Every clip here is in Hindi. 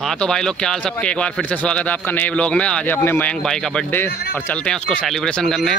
हाँ तो भाई लोग, क्या हाल सबके? एक बार फिर से स्वागत है आपका नए ब्लॉग में। आज अपने मयंक भाई का बर्थडे और चलते हैं उसको सेलिब्रेशन करने।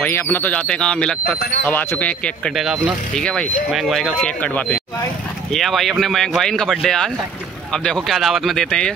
वहीं अपना तो जाते हैं कहाँ? मिलक तक अब आ चुके हैं केक कटेगा अपना। ठीक है भाई, मयंक भाई का केक कटवाते हैं। ये है भाई अपने मयंक भाई, इनका बर्थडे आज। अब देखो क्या दावत में देते हैं ये।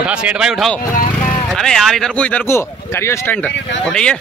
उठा सेठ भाई, उठाओ। अरे यार, इधर को इधर को। करियो स्टंट उठाइए।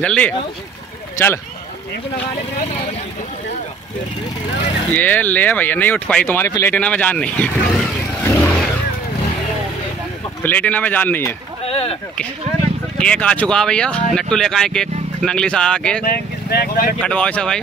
जल्दी। चल। ये ले भैया नहीं उठ पाई तुम्हारी प्लेटिना में जान नहीं। प्लेटिना में जान नहीं है। केक आ चुका भैया नट्टू लेकर आए केक नंगली से आ केक कटवाओ इसे भाई।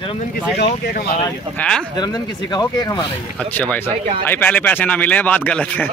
जन्मदिन किसी का हो केक हमारा ही। है। जन्मदिन किसी का हो केक हमारा ही। अच्छा भाई साहब भाई पहले पैसे ना मिले हैं, बात गलत है।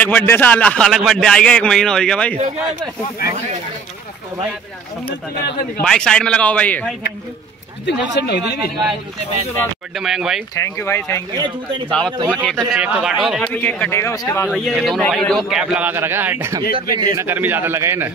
एक बर्थडे से अलग बर्थडे आएगा एक महीना हो गया भाई। बाइक साइड में लगाओ भाई ये। बर्थडे मयंक भाई थैंक यू भाई थैंक यू दावत तो ना केक केक तो काटो। अभी केक कटेगा उसके बाद ये दोनों भाई जो कैप लगा कर रखा है ना गर्मी ज़्यादा लगे ना।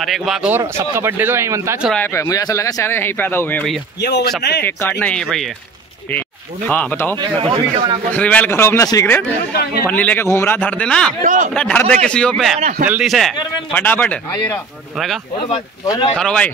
और एक बात और सबका बर्थडे जो यही बनता है चौराहे पे। मुझे ऐसा लगा सारे यही पैदा हुए हैं भैया। सबका केक काटना यहीं पे ही है बताओ। रिवेल करो अपना सीक्रेट पन्नी लेके घूम रहा धर देना। धर दे किसी पे जल्दी से। फटाफट। रगा। करो भाई।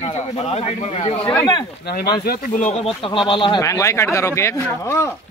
हिमांशु बहुत तकड़ा वाला है। भाई कट करो केक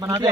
बना दे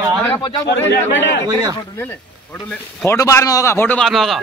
फ़ोटो बाद में होगा फ़ोटो बाद में होगा।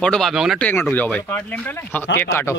फ़ोटो बाद में होगा नट्टू एक मिनट रुक जाओ भाई। काट लें पहले? हाँ केक काटो।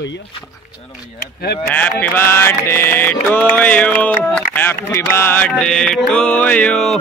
Happy birthday to you happy birthday to you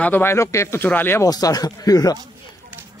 हाँ तो भाई लोग केक तो चुरा लिया बहुत सारा।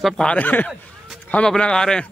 सब खा रहे हैं। हम अपना खा रहे हैं।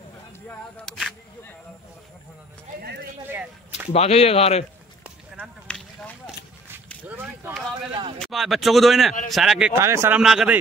बाकी ये खा रहे हैं। बच्चों को इन्हें सारा केक खा ले, शर्म ना करे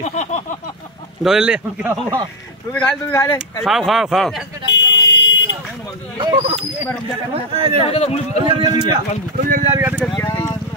दो। ले। तू भी खा। ले तू भी खा ले खाओ खाओ खाओ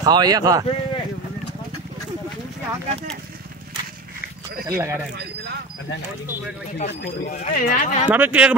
खाओ भैया खा केक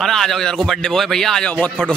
अरे आ जाओ इधर को बर्थडे बॉय भैया, आ जाओ, बहुत फ़ोटो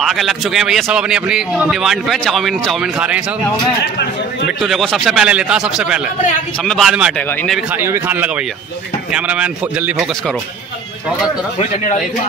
आके लग चुके हैं भैया सब अपनी अपनी डिमांड पे, चाउमीन चाउमीन खा रहे हैं सब। बिट्टू देखो, सबसे पहले लेता है सबसे पहले। सब में बाद में हटेगा, इन्हें भी खा, ये भी खाने लगा भैया। कैमरामैन फो- जल्दी फोकस करो।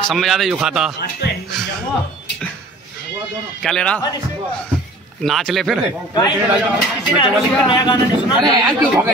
सब में ज़्यादा यू खाता। क्या ले रहा? नाच ले फिर।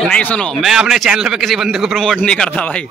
नहीं सुनो मैं अपने चैनल पे किसी बंदे को प्रमोट नहीं करता भाई।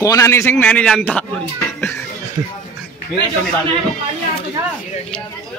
कौन हनी सिंह मैं नहीं जानता।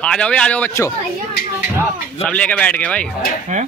आ जाओ भी आ जाओ बच्चों। सब लेके बैठ गए भाई। हैं?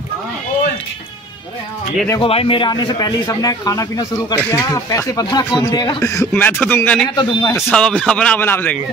ये देखो भाई मेरे आने से पहले ही सबने खाना पीना शुरू कर दिया। पैसे पता कौन देगा। मैं तो दूँगा नहीं। मैं तो दूँगा। सब अपना अपना आप देंगे।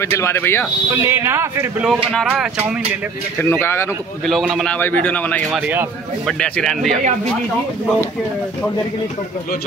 भी दिलवा दे भैया। तो लेना फिर ब्लॉग बना रहा है चाउमीन ले ले। फिर नुका अगर ब्लॉग ना बना भाई वीडियो ना बनाई हमारी यार। बर्थडे ऐसी रहने दिया।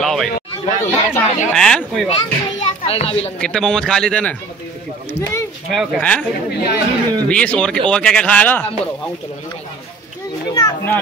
लाओ भाई। हैं? कितने मोहम्मद खा लेते ना हैं? बीस? और क्या- और क्या क्या खाएगा?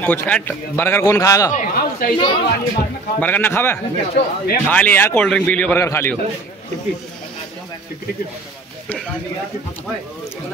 कुछ एट बर्गर कौन खाएगा? बर्गर ना खावे? खा लिया यार कोल्ड ड्रिंक पी लियो बर्गर खा लियो।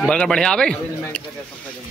बर्गर बढ़िया भाई।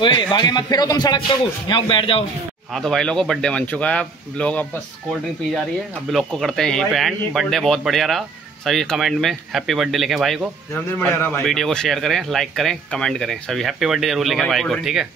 ओए भागे मत फिरो तुम सड़क पे को यहाँ बैठ जाओ। हाँ तो भाई लोगों बर्थडे बन चुका है। अब लोग अब बस कोल्ड ड्रिंक पी जा रही है। अब लोग को करते हैं यहीं पे एंड बर्थडे बहुत बढ़िया रहा। सभी कमेंट में हैप्पी बर्थडे लिखें भाई को। बढ़िया रहा भाई वीडियो को। शेयर करें लाइक करें कमेंट करें। सभी हैप्पी बर्थडे ज़रूर लिखें भाई को ठीक है?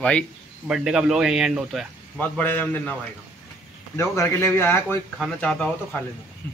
भाई बर्थडे का ब्लॉग यहीं एंड होता है। बहुत बढ़िया जन्मदिन ना भाई का। देखो घर के लिए भी आया, कोई खाना चाहता हो तो खा लेना।